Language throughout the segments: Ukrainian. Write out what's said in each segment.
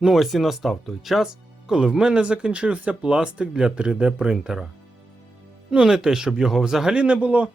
Ну ось і настав той час, коли в мене закінчився пластик для 3D принтера. Ну, не те, щоб його взагалі не було,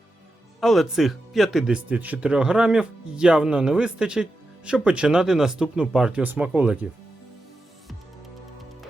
але цих 54 грамів явно не вистачить, щоб починати наступну партію смаколиків.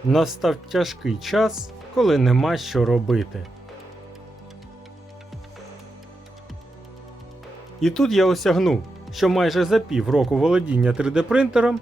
Настав тяжкий час, коли нема що робити. І тут я осягнув, що майже за пів року володіння 3D принтером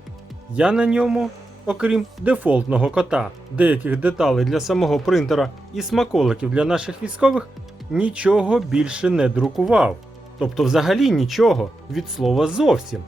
я на ньому, окрім дефолтного кота, деяких деталей для самого принтера і смаколиків для наших військових, нічого більше не друкував. Тобто взагалі нічого, від слова зовсім.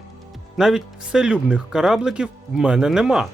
Навіть вселюбних корабликів в мене нема.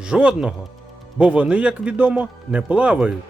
Жодного. Бо вони, як відомо, не плавають.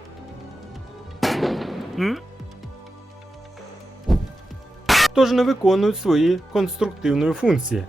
Тож не виконують свої конструктивної функції.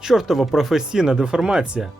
Чортова професійна деформація.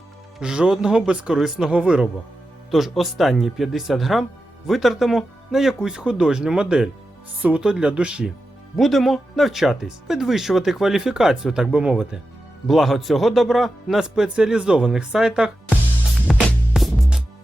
Жодного безкорисного виробу. Тож останні 50 грам витратимо на якусь художню модель суто для душі. Будемо навчатись, підвищувати кваліфікацію, так би мовити. Благо цього добра на спеціалізованих сайтах.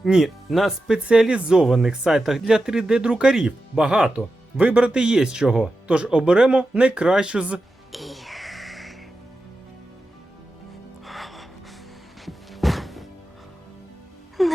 Ні, на спеціалізованих сайтах для 3D-друкарів багато. Вибрати є з чого, тож оберемо найкращу з.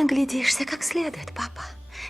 Наглядишься как следует, папа.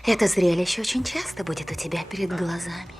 Это зрелище очень часто будет у тебя перед глазами.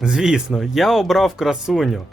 Звісно, я обрав красуню.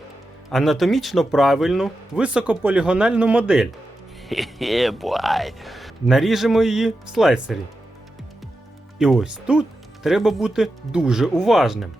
Анатомічно правильну, високополігональну модель. Yeah, boy. Наріжемо її в слайсері. І ось тут треба бути дуже уважним.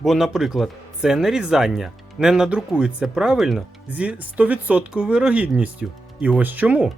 Бо, наприклад, це нарізання не надрукується правильно зі 100% вирогідністю. І ось чому.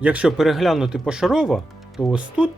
Якщо переглянути пошарово, то ось тут,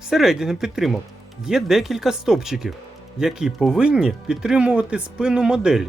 всередині підтримок, є декілька стопчиків, які повинні підтримувати спину моделі.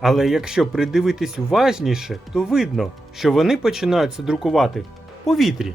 Але якщо придивитись уважніше, то видно, що вони починаються друкувати в повітрі.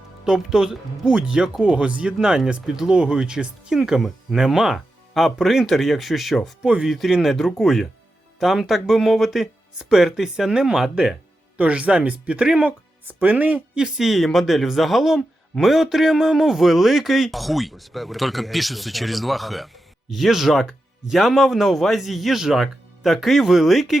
Тобто будь-якого з'єднання з підлогою чи стінками нема. А принтер, якщо що, в повітрі не друкує. Там, так би мовити, спертися нема де. Тож замість підтримок, спини і всієї моделі взагалом ми отримуємо великий Хуй. Только пишется через два Х. їжак. Я мав на увазі їжак. Такий великий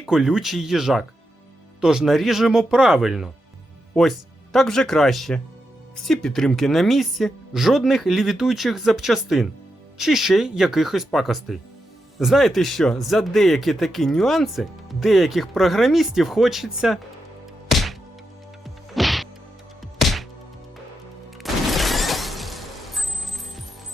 колючий їжак. Тож наріжемо правильно. Ось так вже краще. Всі підтримки на місці, жодних лівітуючих запчастин чи ще якихось пакостей. Знаєте що, за деякі такі нюанси деяких програмістів хочеться.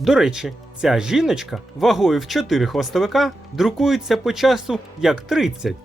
До речі, ця жіночка вагою в 4 хвостовика друкується по часу як 30.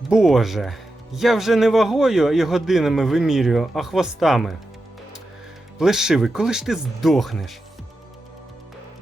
Боже, я вже не вагою і годинами вимірюю, а хвостами. Плешивий, коли ж ти здохнеш?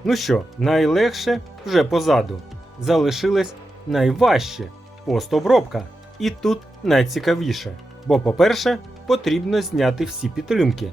Ну що, найлегше вже позаду. Залишилось найважче постобробка. І тут найцікавіше. Бо, по-перше, потрібно зняти всі підтримки.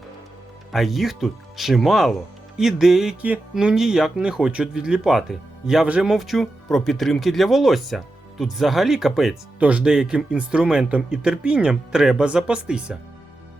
А їх тут чимало. І деякі ну ніяк не хочуть відліпати. Я вже мовчу про підтримки для волосся. Тут взагалі капець, тож деяким інструментом і терпінням треба запастися.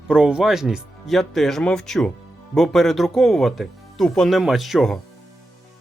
Про уважність я теж мовчу, бо передруковувати тупо нема з чого.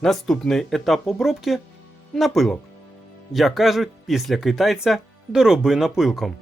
Наступний етап обробки напилок. Як кажуть, після китайця дороби напилком.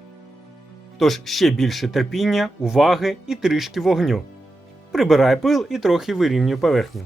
Тож ще більше терпіння, уваги і трішки вогню. Прибирай пил і трохи вирівнюй поверхню.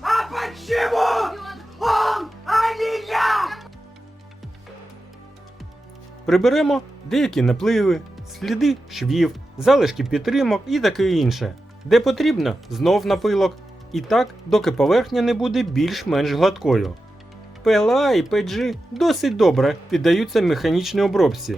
А почему он, а не я? Приберемо деякі напливи, сліди швів, залишки підтримок і таке інше. Де потрібно, знов напилок. І так, доки поверхня не буде більш-менш гладкою. PLA і PG досить добре піддаються механічній обробці.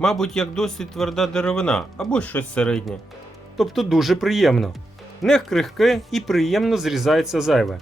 Мабуть, як досить тверда деревина або щось середнє. Тобто дуже приємно. Не крихке і приємно зрізається зайве.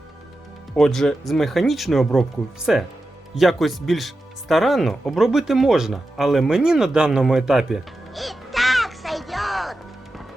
Отже, з механічною обробкою все. Якось більш старанно обробити можна, але мені на даному етапі. Так сойдет.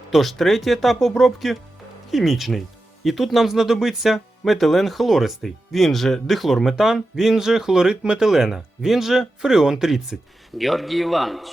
Тож третій етап обробки хімічний. І тут нам знадобиться метилен хлористий, він же дихлорметан, він же хлорид метилена, він же фреон 30. Георгий Иванович,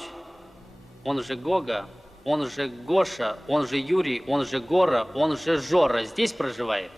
он же Гога, он же Гоша, он же Юрий, он же Гора, он же Жора здесь проживает?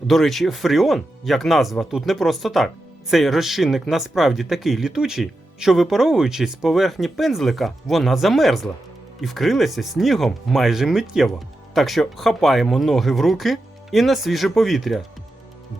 До речі, фреон, як назва, тут не просто так. Цей розчинник насправді такий літучий, що випаровуючись поверхні пензлика, вона замерзла і вкрилася снігом майже миттєво. Так що хапаємо ноги в руки і на свіже повітря.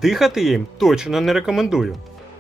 Дихати їм точно не рекомендую.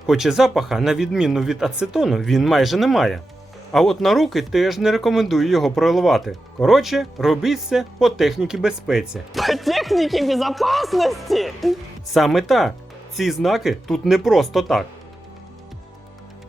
Хоч і запаха, на відміну від ацетону, він майже не має. А от на руки теж не рекомендую його проливати. Коротше, робіть це по техніці безпеці. По технике безопасности? Саме так. Ці знаки тут не просто так.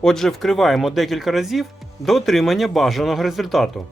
Отже, вкриваємо декілька разів до отримання бажаного результату.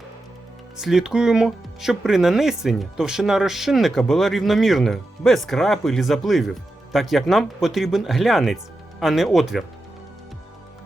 Слідкуємо, щоб при нанесенні товщина розчинника була рівномірною, без крапель і запливів, так як нам потрібен глянець, а не отвір.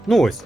Ну ось.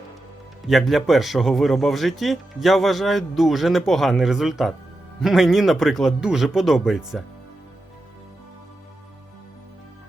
Як для першого вироба в житті, я вважаю дуже непоганий результат. Мені, наприклад, дуже подобається.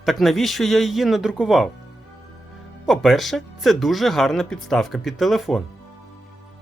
Так навіщо я її надрукував? По-перше, це дуже гарна підставка під телефон.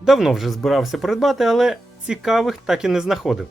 Давно вже збирався придбати, але цікавих так і не знаходив.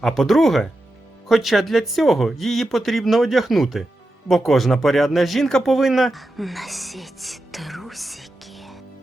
А по-друге, хоча для цього її потрібно одягнути, бо кожна порядна жінка повинна, Носить трусики.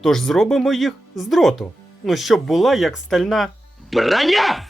Тож зробимо їх з дроту. Ну, щоб була як стальна. Броня!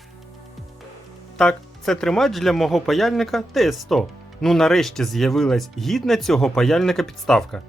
Так, це тримач для мого паяльника ТС100. Ну нарешті з'явилась гідна цього паяльника підставка.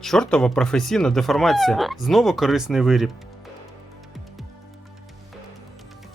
Чортова професійна деформація. Знову корисний виріб.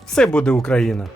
Все буде Україна.